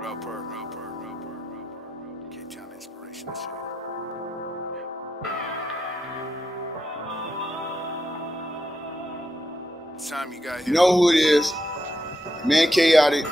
Real per, real per, real per, real per. Cape Town inspiration shit. Time you got You know who it is. Man Kaotic.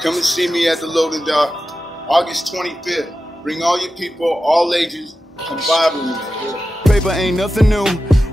Come and see me at the loading dock. August 25th. Bring all your people, all ages. Come vibe with me. Paper ain't nothing new.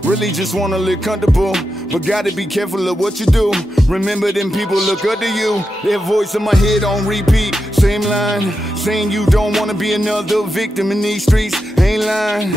Really just wanna live comfortable. But gotta be careful of what you do. Remember them people look up to you. Their voice in my head on repeat. Same line. Saying you don't wanna be another victim in these streets. Ain't lying.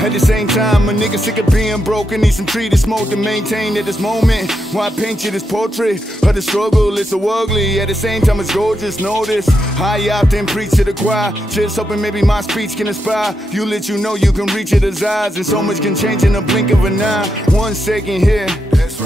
At the same time, a nigga sick of being broken. Need some tree to smoke to maintain at this moment. Why paint you this portrait of the struggle? It's so ugly. At the same time, it's gorgeous. Notice I often preach to the choir. Just hoping maybe my speech can inspire you. Let you know you can reach your desires. And so much can change in the blink of an eye. One second here.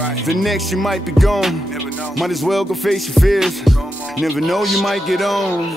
That's right. The next you might be gone. Never know. Might as well go face your fears. Never know you might get on.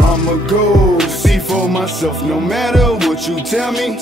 I'ma go see for myself no matter what you tell me.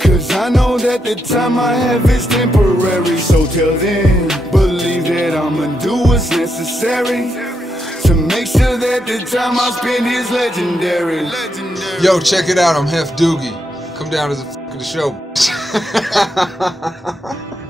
Cause I know that the time I have is temporary. So till then, believe that I'ma do what's necessary. To make sure that the time I spend is legendary. Legendary. Yo, check it out. I'm Jef Doogie. Come down to the, f- the show.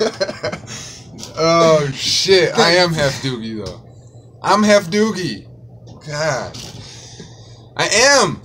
oh shit! I am half Doogie though. I'm half Doogie. God, I am.